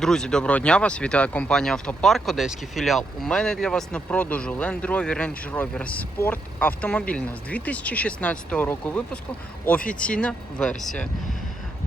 Друзі, доброго дня вас! Вітає компанія Автопарк, Одеський філіал. У мене для вас на продажу Land Rover Range Rover Sport автомобільна з 2016 року випуску. Офіційна версія.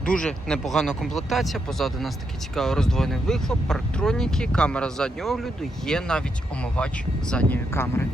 Дуже непогана комплектація. Позаду у нас такий цікавий роздвоєний вихлоп, парктроніки, камера заднього огляду, є навіть омивач задньої камери.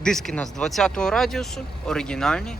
Диски у нас 20-го радіусу, оригінальні,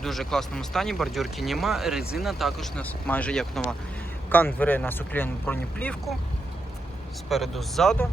в дуже класному стані, бордюрки нема, резина також у нас майже як нова. Кан дверей нас уклеєний бронеплівку. Спереду, ззаду.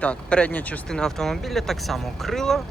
Так, передня частина автомобіля так само крила,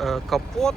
е, капот,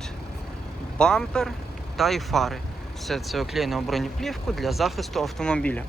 бампер та і фари. Все це оклеєно бронеплівку для захисту автомобіля.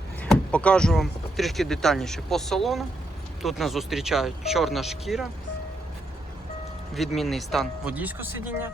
Покажу вам трішки детальніше по салону. Тут нас зустрічає чорна шкіра, відмінний стан водійського сидіння,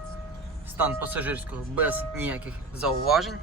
стан пасажирського без ніяких зауважень.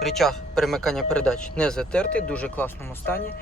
Рычаг перемикання передач не затертий, в дуже класному стані.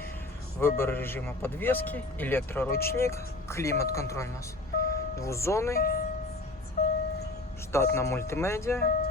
Вибір режиму подвески, електроручник, клімат-контроль у нас двозонний, штатна мультимедіа.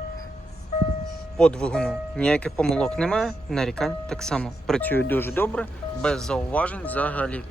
По двигуну ніяких помилок немає, нарікань так само працює дуже добре, без зауважень взагалі.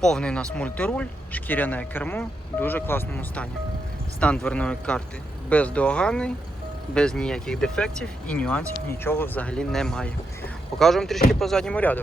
Повний у нас мультируль, шкіряне кермо, в дуже класному стані. Стан дверної карти бездоганний, без ніяких дефектів і нюансів нічого взагалі немає. Покажу вам трішки по задньому ряду.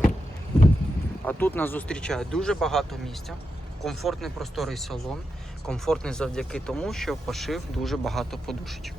А тут нас зустрічає дуже багато місця, комфортний просторий салон, комфортний завдяки тому, що пошив дуже багато подушечок.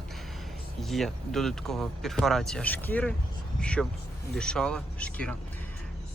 Є додаткова перфорація шкіри, щоб дишала шкіра.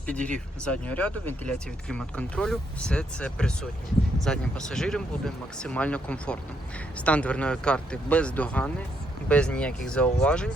Підігрів заднього ряду, вентиляція від клімат-контролю, все це присутнє. Заднім пасажирам буде максимально комфортно. Стан дверної карти бездоганний, без ніяких зауважень.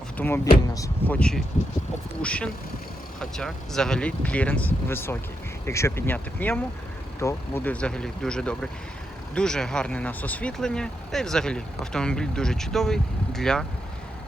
Автомобіль у нас хоч і опущен, хоча взагалі кліренс високий. Якщо підняти пневму, то буде взагалі дуже добре. Дуже гарне у нас освітлення, та й взагалі автомобіль дуже чудовий для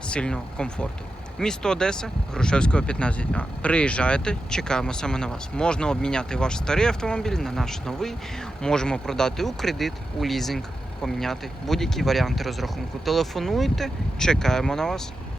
сильного комфорту. Місто Одеса, Грушевського 15А. Приїжджайте, чекаємо саме на вас. Можна обміняти ваш старий автомобіль на наш новий. Можемо продати у кредит, у лізинг, поміняти будь-які варіанти розрахунку. Телефонуйте, чекаємо на вас.